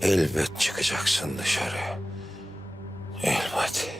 Elbet çıkacaksın dışarı. Elbet.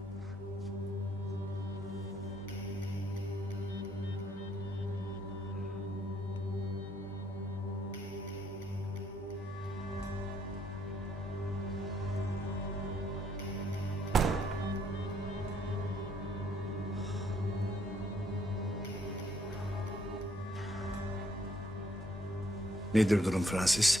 Nedir durum Francis?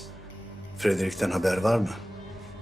Frederick'ten haber var mı?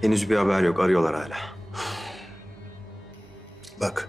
Henüz bir haber yok. Arıyorlar hala. Bak,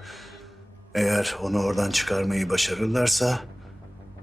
eğer onu oradan çıkarmayı başarırlarsa...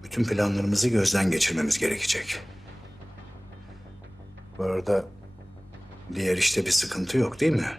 ...bütün planlarımızı gözden geçirmemiz gerekecek. Bu arada diğer işte bir sıkıntı yok değil mi?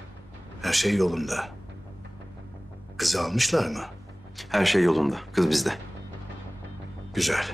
Her şey yolunda. Kızı almışlar mı? Her şey yolunda. Kız bizde. Güzel.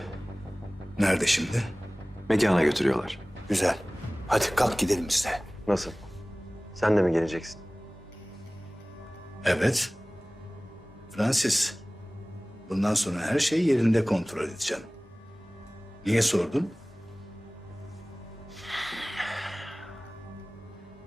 Nerede şimdi? Mekana götürüyorlar. Güzel. Hadi kalk gidelim biz de. Nasıl? Sen de mi geleceksin? Evet. Francis, bundan sonra her şeyi yerinde kontrol edeceğim. Niye sordun?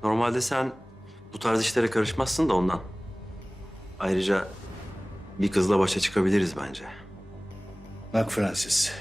Normalde sen bu tarz işlere karışmazsın da ondan. Ayrıca bir kızla başa çıkabiliriz bence. Bak Francis,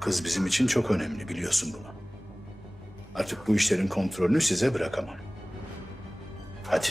kız bizim için çok önemli biliyorsun bunu. Artık bu işlerin kontrolünü size bırakamam. Hadi.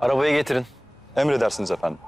Arabayı getirin. Emredersiniz efendim.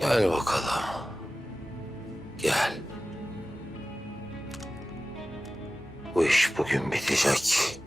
Gel bakalım. Gel. Bu iş bugün bitecek.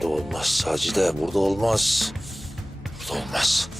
Şimdi olmaz Sacide. Burada olmaz. Burada olmaz.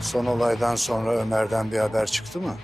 Son olaydan sonra Ömer'den bir haber çıktı mı?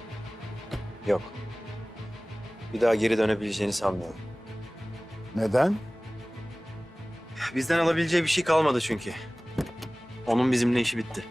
Yok. Bir daha geri dönebileceğini sanmıyorum. Neden? Bizden alabileceği bir şey kalmadı çünkü. Onun bizimle işi bitti.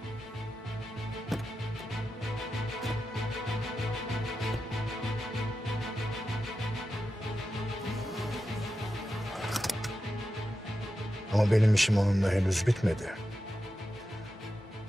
Ama benim işim onunla henüz bitmedi.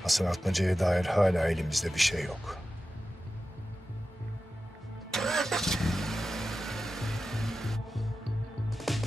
Hasan Atmaca'ya dair hala elimizde bir şey yok.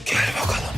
Gel bakalım.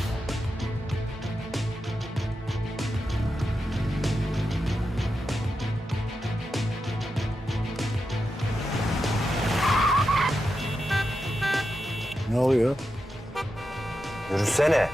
Ne oluyor? Yürüsene.